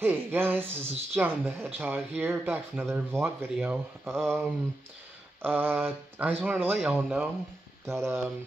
Hey guys, this is John the Hedgehog here, back for another vlog video. Um, uh, I just wanted to let y'all know that, um,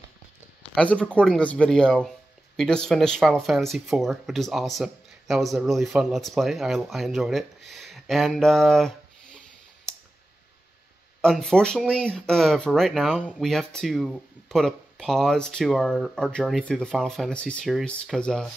as of recording this video, we just finished Final Fantasy IV, which is awesome. That was a really fun Let's Play. I, I enjoyed it. And, uh, unfortunately, uh, for right now, we have to put a pause to our, our journey through the Final Fantasy series, because, uh,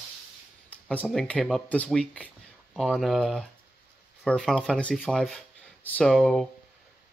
something came up this week on uh for Final Fantasy V. So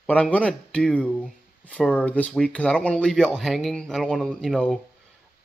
what I'm gonna do for this week because I don't want to leave y'all hanging. I don't want to you know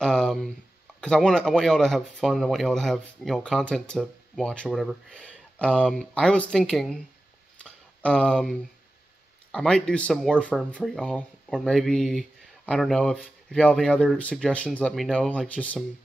um because I want to I want y'all to have fun. I want y'all to have you know content to watch or whatever. Um, I was thinking um I might do some Warframe for y'all or maybe I don't know if if y'all have any other suggestions. Let me know like just some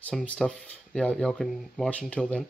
some stuff yeah y'all can watch until then.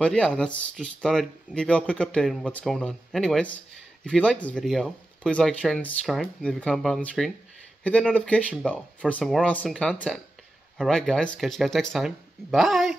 But yeah, that's just thought I'd give y'all a quick update on what's going on. Anyways, if you like this video, please like, share, and subscribe. Leave a comment on the screen. Hit that notification bell for some more awesome content. Alright guys, catch you guys next time. Bye!